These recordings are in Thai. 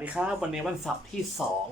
วัสดีครับวันนี้วันเสาร์ที่สอง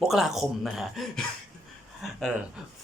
มกราคมนะฮะ เออ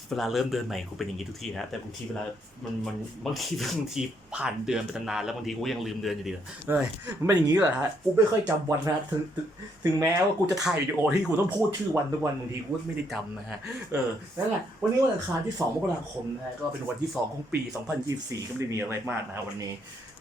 เวลาเริ่มเดือนใหม่กูเป็นอย่างนี้ทุกทีนะแต่บางทีเวลามันมันบางทีบางทีผ่านเดือนไปนานแล้วบางทีกูยังลืมเดือนอยู่ดีเลยเอ้ยมันเป็นอย่างนี้เหรอฮะกูไม่ค่อยจำวันนะถึงถึงถึงแม้ว่ากูจะถ่ายวิดีโอที่กูต้องพูดชื่อวันทุกวันบางทีกูไม่ได้จำนะฮะเออนั่นแหละวันนี้วันอังคารที่2มกราคมนะฮะก็เป็นวันที่สองของปี 2024 ก็ไม่ได้มีอะไรมากนะฮะวันนี้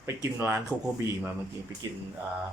ไปกินร้านโคโคบีมาเมื่อกี้ไปกินอ่า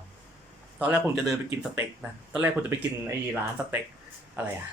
ตอนแรกผมจะเดินไปกินสเต็กนะตอนแรกผมจะไปกินไอ้ร้านสเต็กอะไรอะ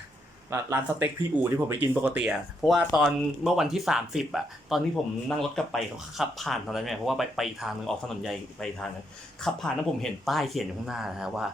ร้านสเต็กพี่อูที่ผมไปกินปกติอะเพราะว่าตอนเมื่อวันที่สามสิบอะตอนที่ผมนั่งรถกลับไปขับผ่านตอนนั้นไงเพราะว่าไปไปทางหนึงออกถนนใหญ่ไปทางนึงขับผ่านแล้วผมเห็นป้ายเขียนอยู่ข้างหน้านะฮะว่า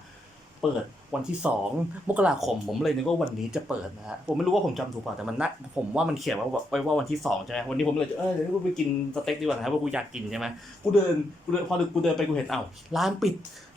เปิดวันที่สองมกราคมผมเลยนึกว่าวันนี้จะเปิดนะฮะผมไม่รู้ว่าผมจำถูกเปล่าแต่มันน่าผมว่ามันเขียนว่าไว้ว่าวันที่สองใช่ไหมวันนี้ผมเลยเออเดี๋ยวกูไปกินสเต็กดีกว่านะครับเพราะกูอยากกินใช่ไหมกูเดินกูเดินพอกูเดินไปกูเห็นเอ้าร้านปิด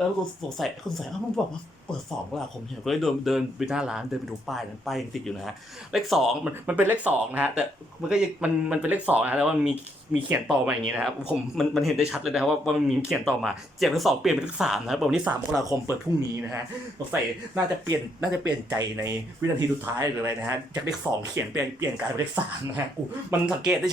แล้วกูสงสัยคุณสงสัยเอ้ามันบอกว่าเปิดสองมกราคมใช่ไหมก็เลยเดินเดินไปหน้าร้านเดินไปดูป้ายนั้นป้ายยังติดอยู่นะฮะเลขสองมันมันเป็นเลขสองนะฮะแต่มันก็ยังมันมันเป็นเลขสองนะฮะแล้วมันมีมีเขียนต่อมาอย่างนี้นะครับผมมันมันเห็นได้ชัดเลยนะครับว่าว่ามันมีเขียนต่อมาเจากเลขสองเปลี่ยนเป็นเลขสามนะครับวันที่สามมกราคมเปิดพรุ่งนี้นะฮะสงสัยน่าจะเปลี่ยนน่าจะเปลี่ยนใจในวินาทีสุดท้ายหรืออะไรนะฮะจากเลขสองเขียนเปลี่ยนเปลี่ยนกลายเป็นเลขสามนะฮะกูมันสังเกตได้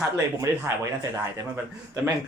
ชัดๆเลยผมไม่ได้ถ่ายไว้น่าเสียดายแต่ม่เป็นแต่แม่ง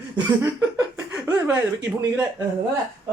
เป็นไรเดี๋ยวไปกินพรุ่งนี้ก็ได้ เออนั่นแหละเอ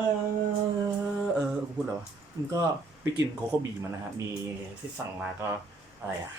อ เออกูพูดอะไรวะมันก็ไปกินโคโค่บีมันนะฮะ มีที่สั่งมาก็อะไรอะ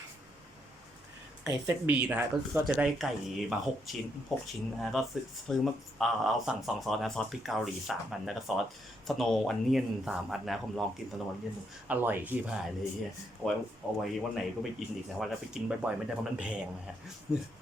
ไก่เซตบีนะฮะ ก็ก็จะได้ไก่มาหกชิ้นหกชิ้นนะฮะ ก็ซื้อซื้อมาเอาเอาสั่งสองซอสนะ ซอสพริกเกาหลีสามอัน แล้วก็ซอสสโนว์อันเนียนสามอันนะ ผมลองกินสโนว์อันเนียนอร่อยที่ผ่ายเลยเฮียเอาไว้เอาไว้วันไหนก็ไปกินอีกนะวันแล้วไปกินบ่อยๆ ไม่ได้เพราะมันแพงนะฮะ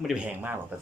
ไม่ได้แพงมากหรอกแต่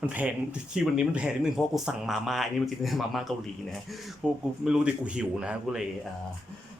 มันแพงที่วันนี้มันแพงนิดนึงเพราะกูสั่งมาม่าอันนี้มันกินมาม่าเกาหลีนะกูกูไม่รู้ดิกูหิวนะกูเลยอ่า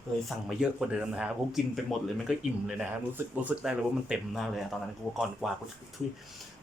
เลยสั่งมาเยอะกว่าเดิมนะฮะผมกินไปหมดเลยมันก็อิ่มเลยนะฮะรู้สึกรู้สึกได้เลยว่ามันเต็มมากเลยอะตอนนั้นกูก่อนกว่ากูทุย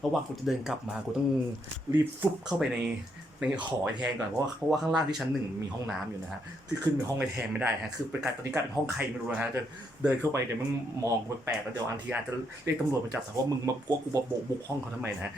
ระหว่างกูจะเดินกลับมากูต้องรีบฟุบเข้าไปในในหอไอแทงก่อนเพราะว่าเพราะว่าข้างล่างที่ชั้นหนึ่งมีห้องน้ำอยู่นะฮะที่ขึ้นไปห้องไอแทงไม่ได้ฮะคือเป็นการตอนนี้กลายเป็นห้องใครไม่รู้นะฮะจะเดินเข้าไปเดี๋ยวมึงมองแปลกแล้วเดี๋ยวอันทีอาจจะเรียกตำรวจมาจับแต่ว่ามึงมากลัวกูมาโบกบุกห้องเขาทำไมนะฮะ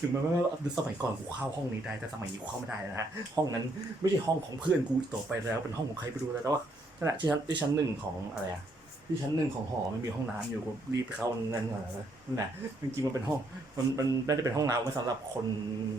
ถึงแม้ว่าสมัยก่อนกูเข้าห้องนี้ได้แต่สมัยนี้กูเข้าไม่ได้นะฮะห้องนั้นไม่ใช่ห้องของเพื่อนกูต่อไปแล้วเป็นห้องของใครไม่รู้แล้วแต่ว่า ขณะที่ชั้นที่ชั้นหนึ่งของอะไรอะที่ชั้นหนึ่งของหอมันมีห้องน้ำอยู่ก็รีบไปเข้านั่นก่อนนะนั่นแหละจริงๆมันเป็นห้องมันมันไม่ได้เป็นห้องน้ำไว้สำหรับคน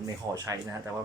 ในหอใช้นะ แต่ว่า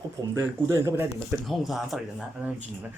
ก็ผมเดินกูเดินเข้าไปได้ถึงมันเป็นห้องน้ำสาธารณะนั่นจริงๆนะ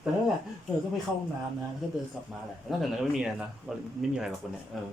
แต่นั่นแหละเออก็ไปเข้าห้องน้ำนะแล้วก็เดินกลับมาแหละนอกจากนั้นก็ไม่มีอะไรนะไม่มีอะไรหรอกวันเนี้ยเออ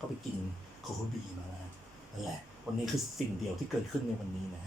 ก็ไปกินโคบีมานะนั่นแหละ วันนี้คือสิ่งเดียวที่เกิดขึ้นในวันนี้นะ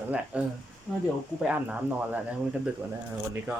นั่นแหละเออ เดี๋ยวกูไปอาบน้ำนอนแล้วนะมันก็ดึกแล้วนะวันนี้ก็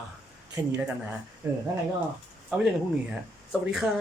แค่นี้แล้วกันนะเออถ้าไงก็เอาไว้เจอกันพรุ่งนี้ฮะสวัสดีครั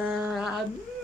บ